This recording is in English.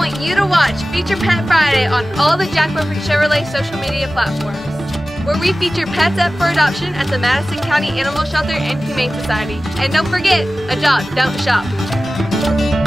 want you to watch Feature Pet Friday on all the Jack Burford Chevrolet social media platforms, where we feature pets up for adoption at the Madison County Animal Shelter and Humane Society. And don't forget, adopt, don't shop.